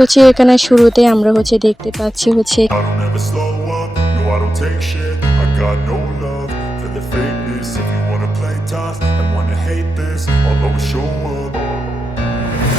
তো হচ্ছে এখানে শুরুতে আমরা হচ্ছে দেখতে পাচ্ছি হচ্ছে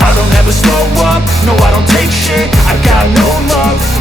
I don't ever slow up, no I don't take shit I got no love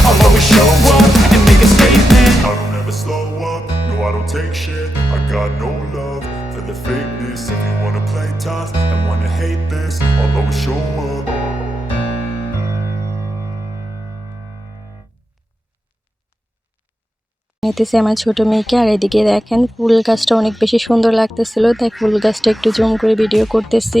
নিতেছি আমার ছোট মেয়েকে। আর এদিকে দেখেন, ফুল গাছটা অনেক বেশি সুন্দর লাগতেছিল, তাই ফুল গাছটা একটু জুম করে ভিডিও করতেছি।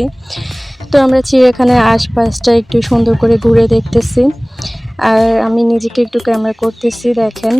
তো আমরা চিড়িয়াখানার আশপাশটা একটু সুন্দর করে ঘুরে দেখতেছি। আর আমি নিজেকে একটু ক্যামেরা করতেছি, দেখেন।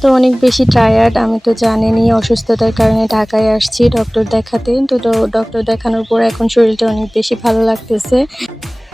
তো অনেক বেশি টায়ার্ড আমি তো জানেনই অসুস্থতার কারণে ঢাকায় আসছি ডক্টর দেখাতে। তো ডক্টর দেখানোর পর এখন শরীরটা অনেক বেশি ভালো লাগতেছে।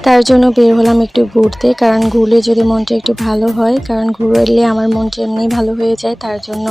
তার জন্য বের হলাম একটু ঘুরতে, কারণ ঘুরলে যদি মনটা একটু ভালো হয়, কারণ ঘুরলে আমার মনটা এমনি ভালো হয়ে যায়, তার জন্য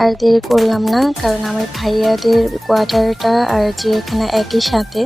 আর দেরি করলাম না, কারণ আমার ভাইয়াদের কোয়ার্টারটা আর যে এখানে একই সাথে,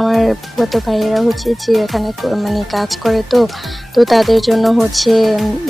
আমার কত ভাইয়েরা হচ্ছে যে এখানে মানে কাজ করে তো তো তাদের জন্য হচ্ছে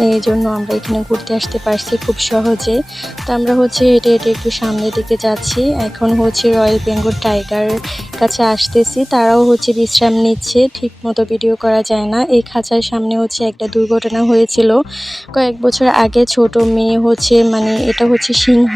এই জন্য আমরা এখানে ঘুরতে আসতে পারছি খুব সহজে। তো আমরা হচ্ছে হেঁটে হেঁটে একটু সামনের দিকে যাচ্ছি, এখন হচ্ছে রয়্যাল বেঙ্গল টাইগার কাছে আসতেছি, তারাও হচ্ছে বিশ্রাম নিচ্ছে ঠিক মতো ভিডিও করা যায় না। এই খাঁচার সামনে হচ্ছে একটা দুর্ঘটনা হয়েছিল। কয়েক বছর আগে ছোট মেয়ে হচ্ছে মানে এটা হচ্ছে সিংহ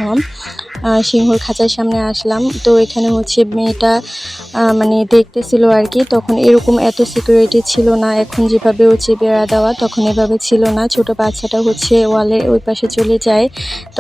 সিংহর খাঁচার সামনে আসলাম। তো এখানে হচ্ছে মেয়েটা মানে দেখতেছিল আর কি। তখন এরকম এত সিকিউরিটি ছিল না। এখন যেভাবে হচ্ছে বেড়া দেওয়া, তখন এভাবে ছিল না। ছোট বাচ্চাটা হচ্ছে ওয়ালের ওই পাশে চলে যায়।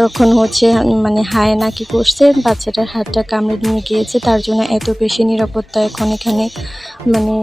তখন হচ্ছে মানে হায় নাকি করছে। বাচ্চাটার হাতটা কামড়ে নিয়ে গিয়েছে। তার জন্য এত বেশি নিরাপত্তা এখন এখানে। মানে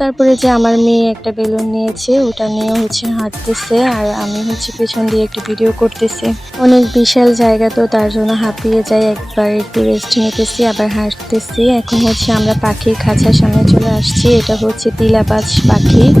তারপরে যে আমার মেয়ে একটা বেলুন নিয়েছে, ওটা নিয়ে হচ্ছে হাঁটতেছে। আর আমি হচ্ছে পেছন দিয়ে একটু ভিডিও করতেছি। অনেক বিশাল জায়গা তো তার জন্য হাঁপিয়ে যাই, একবার একটু রেস্ট নিতেছি, আবার হাঁটতেছি। এখন হচ্ছে আমরা পাখির খাঁচার সামনে চলে আসছি। এটা হচ্ছে তিলাবাজ পাখি।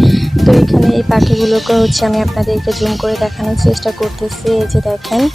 তো এখানে এই পাখিগুলোকে হচ্ছে আমি আপনাদেরকে জুম করে দেখানোর চেষ্টা করতেছি। এই যে দেখেন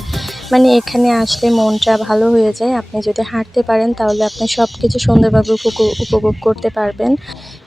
মানে এখানে আসলে মনটা ভালো হয়ে যায়। আপনি যদি হাঁটতে পারেন, তাহলে আপনি সব কিছু সুন্দরভাবে উপভোগ- উপভোগ করতে পারবেন।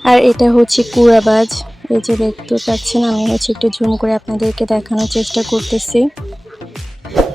আর এটা হচ্ছে কুড়াবাজ। এই যে দেখতে পাচ্ছেন, আমি হচ্ছে একটু জুম করে আপনাদেরকে দেখানোর চেষ্টা করতেছি।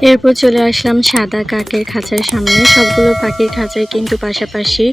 এরপর চলে আসলাম সাদা কাকের খাঁচার সামনে। সবগুলো পাখির খাঁচায় কিন্তু পাশাপাশি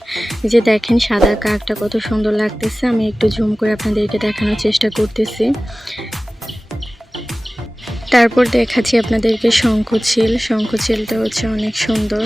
যে দেখেন সাদা কাকটা কত সুন্দর লাগতেছে। আমি একটু জুম করে আপনাদেরকে দেখানোর চেষ্টা করতেছি। তারপর দেখাচ্ছি আপনাদেরকে শঙ্খচিল। শঙ্খচিলটা হচ্ছে অনেক সুন্দর।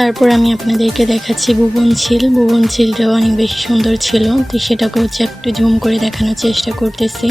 তারপর আমি আপনাদেরকে দেখাচ্ছি ভুবন ছিলটাও অনেক বেশি সুন্দর ছিল। তো সেটাকে হচ্ছে একটু ঝুম করে দেখানোর চেষ্টা করতেছি।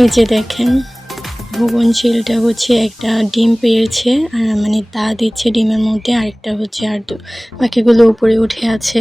এই যে দেখেন, ভুবন ছিলটা হচ্ছে একটা ডিম পেয়েছে। আর মানে তা দিচ্ছে ডিমের মধ্যে, আরেকটা হচ্ছে আর বাকিগুলো উপরে উঠে আছে।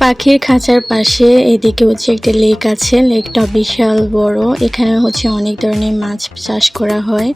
পাখির খাঁচার পাশে এদিকে হচ্ছে একটা লেক আছে। লেকটা বিশাল বড়। এখানে হচ্ছে অনেক ধরনের মাছ চাষ করা হয়।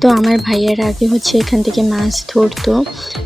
তো আমার ভাইয়ের আগে হচ্ছে এখান থেকে মাছ ধরতো।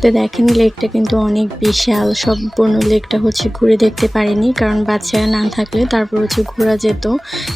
তো দেখেন লেকটা কিন্তু অনেক বিশাল। সম্পূর্ণ লেকটা হচ্ছে ঘুরে দেখতে পারিনি। কারণ বাচ্চারা না থাকলে তারপর হচ্ছে ঘোরা যেত।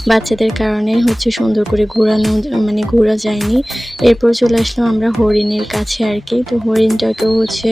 বাচ্চাদের কারণে হচ্ছে সুন্দর করে ঘোরানো মানে ঘোরা যায়নি। এরপর চলে আসলাম আমরা হরিণের কাছে আর কি। তো হরিণটাকেও হচ্ছে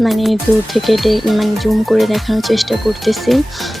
মানে দূর থেকে মানে জুম করে দেখানোর চেষ্টা করতেছি।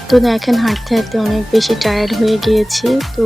তো দেখেন, হাঁটতে হাঁটতে অনেক বেশি টায়ার্ড হয়ে গিয়েছি। তো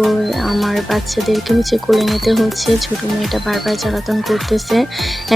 আমার বাচ্চাদেরকে হচ্ছে কোলে নিতে হচ্ছে। ছোট মেয়েটা বারবার জ্বালাতন করতেছে।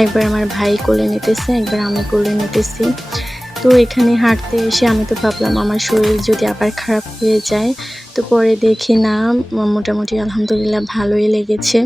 একবার আমার ভাই কোলে নিতেছে, একবার আমি কোলে নিতেছি। তো এখানে হাঁটতে এসে আমি তো ভাবলাম, আমার শরীর যদি আবার খারাপ হয়ে যায়, তো পরে দেখি না, মোটামুটি আলহামদুলিল্লাহ ভালোই লেগেছে।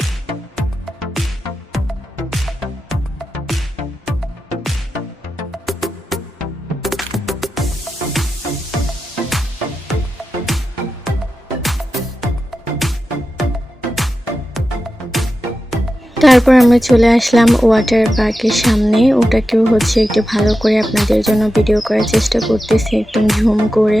তারপর আমরা চলে আসলাম ওয়াটার পার্কের সামনে। ওটাকেও হচ্ছে একটু ভালো করে আপনাদের জন্য ভিডিও করার চেষ্টা করতেছি, একদম ঝুম করে।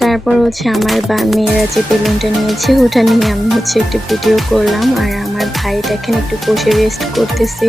তারপর হচ্ছে আমার বা মেয়েরা যে বেলুনটা নিয়েছে, ওটা নিয়ে আমি হচ্ছে একটু ভিডিও করলাম। আর আমার ভাই দেখেন একটু বসে রেস্ট করতেছে।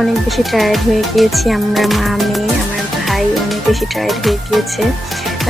অনেক বেশি টায়ার্ড হয়ে গিয়েছি আমরা, মা, মেয়ে, আমার ভাই অনেক বেশি টায়ার্ড হয়ে গিয়েছে।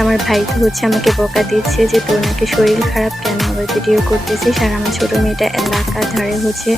আমার ভাই তো হচ্ছে আমাকে বকা দিচ্ছে যে তোর নাকি শরীর খারাপ কেন? আবার ভিডিও করতেছি। সারা আমার ছোটো মেয়েটা এলাকার ধারে হচ্ছে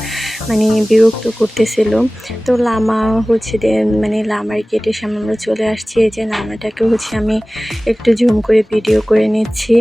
মানে বিরক্ত করতেছিল। তো লামা হচ্ছে মানে লামার গেটের সামনে আমরা চলে আসছি। এই যে লামাটাকে হচ্ছে আমি একটু জুম করে ভিডিও করে নিচ্ছি।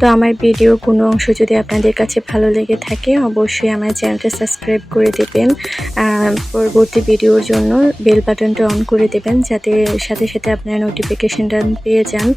তো আমার ভিডিও কোনো অংশ যদি আপনাদের কাছে ভালো লেগে থাকে, অবশ্যই আমার চ্যানেলটা সাবস্ক্রাইব করে দেবেন। পরবর্তী ভিডিওর জন্য বেল বাটনটা অন করে দেবেন, যাতে সাথে সাথে আপনারা নোটিফিকেশনটা পেয়ে যান।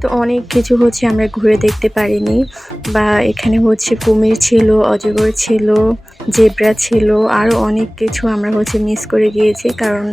তো অনেক কিছু হচ্ছে আমরা ঘুরে দেখতে পারিনি। বা এখানে হচ্ছে কুমির ছিল, অজগর ছিল, জেব্রা ছিল আরও অনেক কিছু আমরা হচ্ছে মিস করে গিয়েছি। কারণ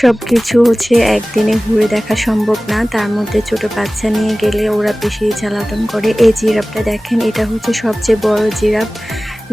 সব কিছু হচ্ছে একদিনে ঘুরে দেখা সম্ভব না। তার মধ্যে ছোট বাচ্চা নিয়ে গেলে ওরা বেশি জ্বালাতন করে। এই জিরাফটা দেখেন, এটা হচ্ছে সবচেয়ে বড় জিরাফ।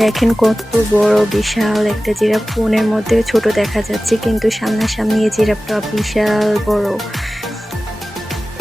দেখেন কত বড়, বিশাল একটা জিরাফ। ফোনের মধ্যে ছোট দেখা যাচ্ছে, কিন্তু সামনাসামনি এই জিরাফটা বিশাল বড়।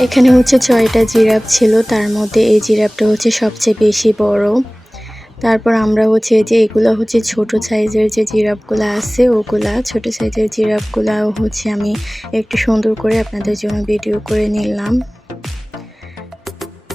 এখানে হচ্ছে ছয়টা জিরাফ ছিল, তার মধ্যে এই জিরাফটা হচ্ছে সবচেয়ে বেশি বড়। তারপর আমরা হচ্ছে যে, এগুলো হচ্ছে ছোট সাইজের যে জিরাফগুলো আছে, ওগুলা ছোট সাইজের জিরাফগুলাও হচ্ছে আমি একটু সুন্দর করে আপনাদের জন্য ভিডিও করে নিলাম।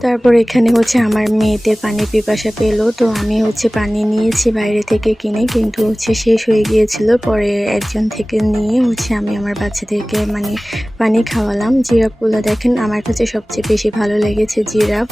তারপর এখানে হচ্ছে আমার মেয়েদের পানি পিপাসা পেল। তো আমি হচ্ছে পানি নিয়েছি বাইরে থেকে কিনে, কিন্তু হচ্ছে শেষ হয়ে গিয়েছিল। পরে একজন থেকে নিয়ে হচ্ছে আমি আমার বাচ্চাদেরকে মানে পানি খাওয়ালাম। জিরাফগুলো দেখেন, আমার কাছে সবচেয়ে বেশি ভালো লেগেছে জিরাফ।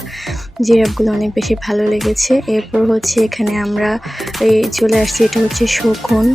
জিরাফগুলো অনেক বেশি ভালো লেগেছে। এরপর হচ্ছে এখানে আমরা এই চলে আসছি, এটা হচ্ছে শকুন।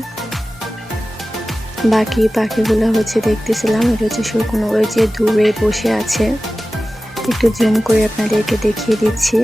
বাকি পাখিগুলো হচ্ছে দেখতেছিলাম, এটা হচ্ছে শকুন, ওই যে দূরে বসে আছে। একটু জুম করে আপনাদেরকে দেখিয়ে দিচ্ছি।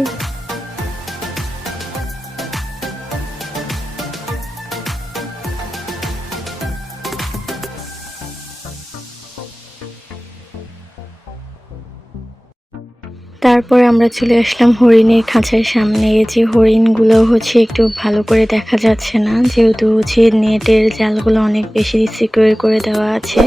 তারপর আমরা চলে আসলাম হরিণের খাঁচার সামনে। যে হরিণগুলো হচ্ছে একটু ভালো করে দেখা যাচ্ছে না, যেহেতু হচ্ছে নেটের জালগুলো অনেক বেশি সিকিউর করে দেওয়া আছে।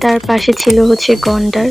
তার পাশে ছিল হচ্ছে গন্ডার।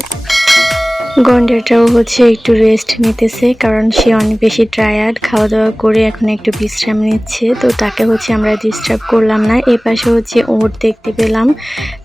গন্ডারটাও হচ্ছে একটু রেস্ট নিতেছে, কারণ সে অনেক বেশি টায়ার্ড খাওয়া দাওয়া করে এখন একটু বিশ্রাম নিচ্ছে, তো তাকে হচ্ছে আমরা ডিস্টার্ব করলাম না। এ পাশে হচ্ছে ওট দেখতে পেলাম,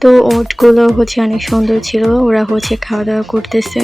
তো ওটগুলো হচ্ছে অনেক সুন্দর ছিল, ওরা হচ্ছে খাওয়া দাওয়া করতেছে।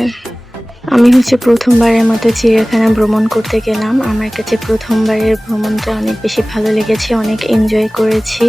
আমি হচ্ছে প্রথমবারের মতো চিড়িয়াখানা ভ্রমণ করতে গেলাম। আমার কাছে প্রথমবারের ভ্রমণটা অনেক বেশি ভালো লেগেছে, অনেক এনজয় করেছি।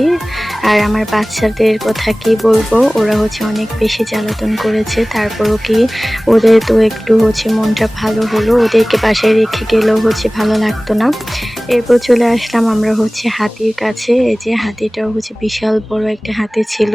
আর আমার বাচ্চাদের কথা কি বলব, ওরা হচ্ছে অনেক বেশি জ্বালাতন করেছে। তারপরও কি ওদের তো একটু হচ্ছে মনটা ভালো হলো, ওদেরকে বাসায় রেখে গেলেও হচ্ছে ভালো লাগতো না। এরপর চলে আসলাম আমরা হচ্ছে হাতির কাছে। এই যে হাতিটাও হচ্ছে বিশাল বড় একটা হাতি ছিল।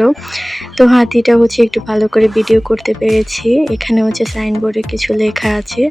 তো হাতিটা হচ্ছে একটু ভালো করে ভিডিও করতে পেরেছি। এখানে হচ্ছে সাইনবোর্ডে কিছু লেখা আছে।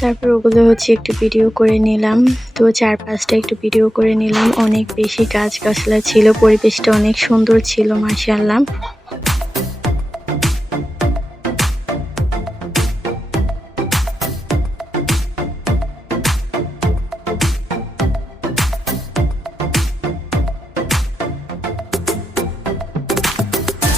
তারপর ওগুলো হচ্ছে একটু ভিডিও করে নিলাম। তো চার পাঁচটা একটু ভিডিও করে নিলাম। অনেক বেশি গাছ গাছলা ছিল, পরিবেশটা অনেক সুন্দর ছিল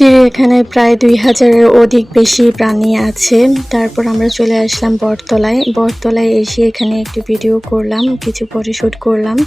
মাশাআল্লাহ চিড়িয়াখানায় প্রায় দুই হাজারের অধিক বেশি প্রাণী আছে। তারপর আমরা চলে আসলাম বটতলায়। বটতলায় এসে এখানে একটু ভিডিও করলাম, কিছু পরে শ্যুট করলাম।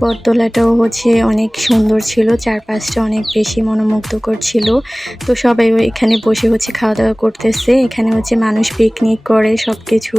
বটতলাটাও হচ্ছে অনেক সুন্দর ছিল, চারপাশটা অনেক বেশি মনোমুগ্ধকর ছিল। তো সবাই এখানে বসে হচ্ছে খাওয়া দাওয়া করতেছে। এখানে হচ্ছে মানুষ পিকনিক করে সব কিছু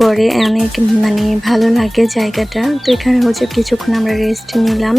করে। অনেক মানে ভালো লাগে জায়গাটা। তো এখানে হচ্ছে কিছুক্ষণ আমরা রেস্ট নিলাম।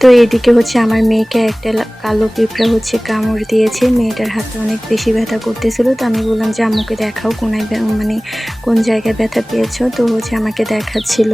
তো এদিকে হচ্ছে আমার মেয়েকে একটা কালো পিঁপড়া হচ্ছে কামড় দিয়েছে, মেয়েটার হাতে অনেক বেশি ব্যথা করতেছিল তো আমি বললাম যে, আম্মুকে দেখাও কোনায় মানে কোন জায়গায় ব্যথা পেয়েছ? তো হচ্ছে আমাকে দেখাচ্ছিল।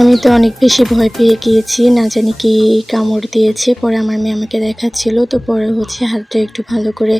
আমি তো অনেক বেশি ভয় পেয়ে গিয়েছি, না জানি কি কামড় দিয়েছে, পরে আমার মেয়ে আমাকে দেখাচ্ছিল। তো পরে হচ্ছে হাতটা একটু ভালো করে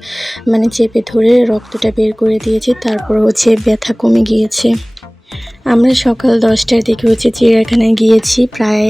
মানে চেপে ধরে রক্তটা বের করে দিয়েছি, তারপর হচ্ছে ব্যথা কমে গিয়েছে। আমরা সকাল দশটার দিকে হচ্ছে চিড়িয়াখানায় গিয়েছি। প্রায়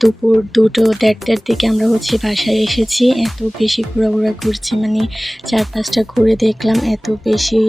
দুপুর দুটো, দেড়টার দিকে আমরা হচ্ছে বাসায় এসেছি। এত বেশি ঘোরাঘোরা ঘুরছি মানে চার পাঁচটা ঘুরে দেখলাম। এত বেশি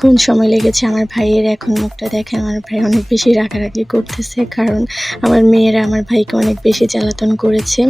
কোন সময় লেগেছে। আমার ভাইয়ের এখন মুখটা দেখে আমার ভাই অনেক বেশি রাগারাগি করতেছে, কারণ আমার মেয়েরা আমার ভাইকে অনেক বেশি জ্বালাতন করেছে।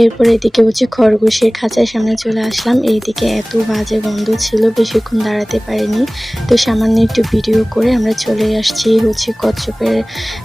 এরপরে এদিকে হচ্ছে খরগোশের খাঁচার সামনে চলে আসলাম। এইদিকে এত বাজে গন্ধ ছিল, বেশিক্ষণ দাঁড়াতে পারিনি। তো সামান্য একটু ভিডিও করে আমরা চলে আসছি হচ্ছে কচ্ছপের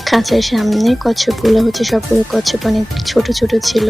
খাঁচার সামনে। কচ্ছপগুলো হচ্ছে সবগুলো কচ্ছপ অনেক ছোট ছোট ছিল।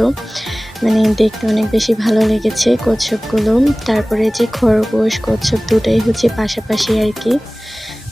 মানে দেখতে অনেক বেশি ভালো লেগেছে কচ্ছপগুলো। তারপরে যে খরগোশ কচ্ছপ দুটাই হচ্ছে পাশাপাশি আর কি।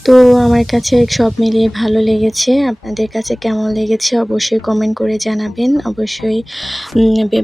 তো আমার কাছে সব মিলিয়ে ভালো লেগেছে। আপনাদের কাছে কেমন লেগেছে অবশ্যই কমেন্ট করে জানাবেন। অবশ্যই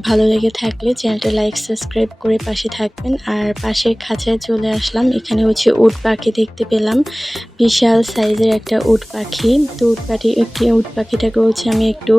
ভালো লেগে থাকলে চ্যানেলটা লাইক সাবস্ক্রাইব করে পাশে থাকবেন। আর পাশের খাঁচায় চলে আসলাম। এখানে হচ্ছে উট পাখি দেখতে পেলাম। বিশাল সাইজের একটা উট পাখি। তো উট পাখি উট পাখিটাকে হচ্ছে আমি একটু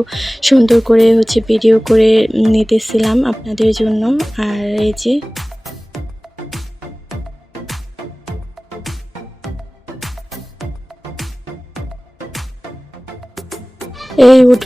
সুন্দর করে হচ্ছে ভিডিও করে নিতেছিলাম আপনাদের জন্য। আর এই যে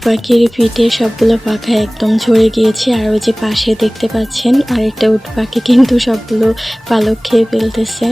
পাখির পিঠে সবগুলো পাখা একদম ঝরে গিয়েছে। আর ওই যে পাশে দেখতে পাচ্ছেন আরেকটা উট পাখি কিন্তু সবগুলো পালক খেয়ে ফেলতেছে।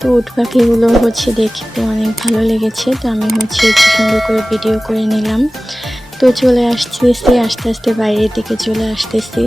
তো উটপাখিগুলো হচ্ছে দেখতে অনেক ভালো লেগেছে। তো আমি হচ্ছে একটু সুন্দর করে ভিডিও করে নিলাম। তো চলে আসতেছি, আস্তে আস্তে বাইরের দিকে চলে আসতেছি।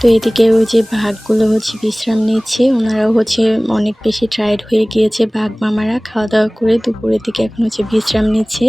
তো এদিকে ওই যে ভাগগুলো হচ্ছে বিশ্রাম নিচ্ছে, ওনারাও হচ্ছে অনেক বেশি টায়ার্ড হয়ে গিয়েছে বাঘ মামারা। খাওয়া দাওয়া করে দুপুরের দিকে এখন হচ্ছে বিশ্রাম নিচ্ছে।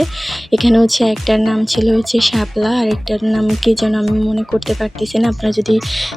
এখানে হচ্ছে একটার নাম ছিল হচ্ছে শাপলা, আর একটার নাম কি যেন আমি মনে করতে পারতেছি না। আপনারা যদি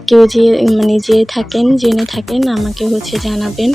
কেউ যে মানে যে থাকেন, জেনে থাকেন, আমাকে হচ্ছে জানাবেন।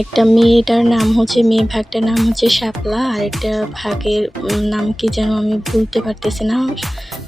একটা মেয়েটার নাম হচ্ছে, মেয়ে ভাগটার নাম হচ্ছে শাপলা, আর একটা ভাগের নাম কি যেন আমি ভুলতে পারতেছি না।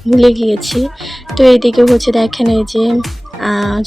ভুলে গিয়েছি। তো এইদিকে হচ্ছে দেখেন এই যে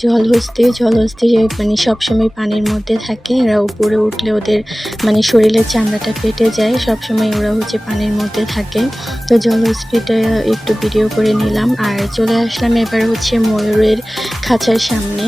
জলহস্তি জলহস্তি মানে সবসময় পানির মধ্যে থাকে, এরা উপরে উঠলে ওদের মানে শরীরের চামড়াটা কেটে যায়, সবসময় ওরা হচ্ছে পানির মধ্যে থাকে। তো জলহস্তিটা একটু ভিডিও করে নিলাম। আর চলে আসলাম এবার হচ্ছে ময়ূরের খাঁচার সামনে।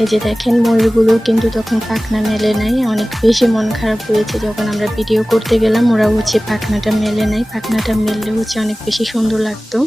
এই যে দেখেন, ময়ূরগুলো কিন্তু তখন পাখনা মেলে নাই। অনেক বেশি মন খারাপ হয়েছে যখন আমরা ভিডিও করতে গেলাম ওরা হচ্ছে পাখনাটা মেলে নাই। পাখনাটা মেললে হচ্ছে অনেক বেশি সুন্দর লাগতো।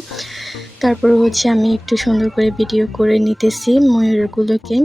তারপর হচ্ছে আমি একটু সুন্দর করে ভিডিও করে নিতেছি ময়ূরগুলোকে।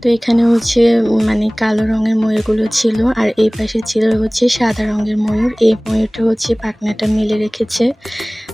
তো এখানে হচ্ছে মানে কালো রঙের ময়ূরগুলো ছিল আর এই পাশে ছিল হচ্ছে সাদা রঙের ময়ূর। এই ময়ূরটা হচ্ছে পাখনাটা মেলে রেখেছে।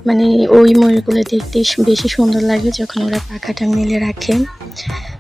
মানে ওই ময়ূরগুলো দেখতে বেশি সুন্দর লাগে যখন ওরা পাখাটা মেলে রাখে।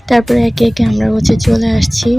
তারপরে একে একে আমরা হচ্ছে চলে আসছি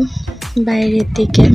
বাইরের দিকে।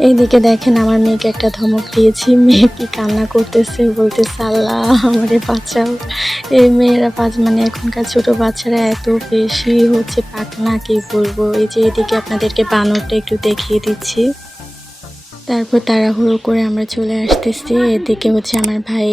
এইদিকে দেখেন আমার মেয়েকে একটা ধমক দিয়েছি, মেয়ে কি কান্না করতেছে, বলতেছে, আল্লাহ, আমারে বাঁচাও। এই মেয়েরা পাঁচ মানে এখনকার ছোট বাচ্চারা এত বেশি হচ্ছে পাকনা কি বলব। এই যে এদিকে আপনাদেরকে বানরটা একটু দেখিয়ে দিচ্ছি। তারপর তাড়াহুড়ো করে আমরা চলে আসতেছি। এদিকে হচ্ছে আমার ভাই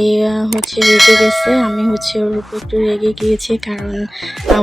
হচ্ছে রেগে গেছে। আমি হচ্ছে ওর উপর একটু রেগে গিয়েছি কারণ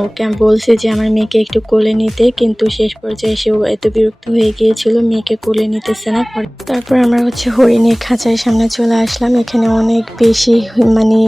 ওকে আমি বলছি যে আমার মেয়েকে একটু কোলে নিতে, কিন্তু শেষ পর্যায়ে ও এত বিরক্ত হয়ে গিয়েছিল, মেয়েকে কোলে নিতেছে না। তারপর আমরা হচ্ছে হরিণের খাঁচার সামনে চলে আসলাম। এখানে অনেক বেশি মানে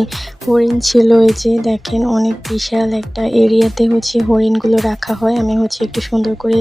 হরিণ ছিল এই যে দেখেন, অনেক বিশাল একটা এরিয়াতে হচ্ছে হরিণগুলো রাখা হয়। আমি হচ্ছে একটু সুন্দর করে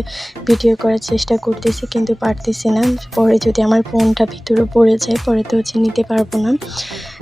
ভিডিও করার চেষ্টা করতেছি কিন্তু পারতেছি না। পরে যদি আমার ফোনটা ভিতরে পড়ে যায়, পরে তো হচ্ছে নিতে পারব না।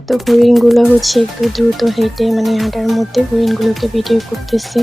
তো হরিণগুলো হচ্ছে একটু দ্রুত হেঁটে মানে হাঁটার মধ্যে হরিণগুলোকে ভিডিও করতেছি।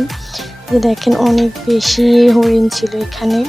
যে দেখেন, অনেক বেশি হরিণ ছিল এখানে।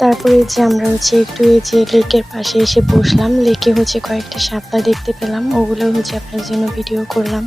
তারপরে যে আমরা হচ্ছে একটু এই যে লেকের পাশে এসে বসলাম, লেকে হচ্ছে কয়েকটা শাপলা দেখতে পেলাম, ওগুলো হচ্ছে আপনার জন্য ভিডিও করলাম।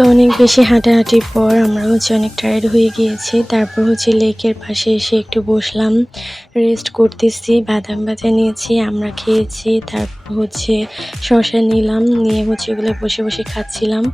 তো অনেক বেশি হাঁটাহাঁটির পর আমরা হচ্ছে অনেক টায়ার্ড হয়ে গিয়েছি। তারপর হচ্ছে লেকের পাশে এসে একটু বসলাম রেস্ট করতেছি, বাদাম ভাজা নিয়েছি, আমরা খেয়েছি, তারপর হচ্ছে শশা নিলাম, নিয়ে হচ্ছে এগুলো বসে বসে খাচ্ছিলাম।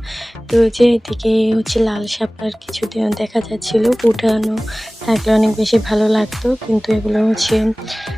তো যে এদিকে হচ্ছে লাল শাপলার কিছু দেখা যাচ্ছিল, ফুটানো থাকলে অনেক বেশি ভালো লাগতো, কিন্তু এগুলো হচ্ছে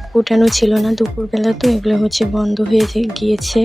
ফুটানো ছিল না, দুপুরবেলা তো এগুলো হচ্ছে বন্ধ হয়ে গিয়েছে।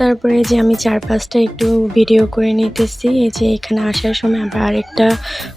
তারপরে যে আমি চার পাঁচটা একটু ভিডিও করে নিতেছি। এই যে এখানে আসার সময় আবার আরেকটা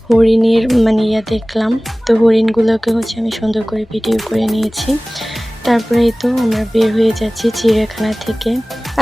হরিণের মানে ইয়া দেখলাম। তো হরিণগুলোকে হচ্ছে আমি সুন্দর করে ভিডিও করে নিয়েছি। তারপরে তো আমরা বের হয়ে যাচ্ছি চিড়িয়াখানা থেকে।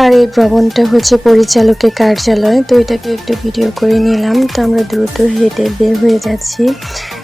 আর এই ভবনটা হচ্ছে পরিচালকের কার্যালয়। তো এটাকে একটু ভিডিও করে নিলাম। তো আমরা দ্রুত হেঁটে বের হয়ে যাচ্ছি।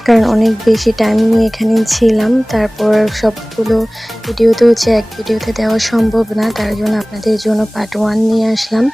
কারণ অনেক বেশি টাইম নিয়ে এখানে ছিলাম। তারপর সবগুলো ভিডিওতে হচ্ছে এক ভিডিওতে দেওয়া সম্ভব না, তার জন্য আপনাদের জন্য পার্ট ওয়ান নিয়ে আসলাম।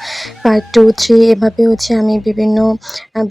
পার্ট টু থ্রি এভাবে হচ্ছে আমি বিভিন্ন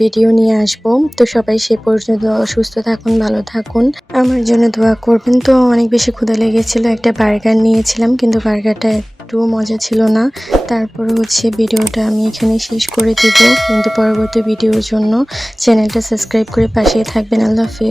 ভিডিও নিয়ে আসব। তো সবাই সে পর্যন্ত সুস্থ থাকুন, ভালো থাকুন। আমার জন্য দোয়া করবেন। তো অনেক বেশি ক্ষুধা লেগেছিল, একটা বার্গার নিয়েছিলাম, কিন্তু বার্গারটা একটুও মজা ছিল না। তারপর হচ্ছে ভিডিওটা আমি এখানে শেষ করে দিব। কিন্তু পরবর্তী ভিডিওর জন্য চ্যানেলটা সাবস্ক্রাইব করে পাশে থাকবেন। আল্লাহ হাফেজ।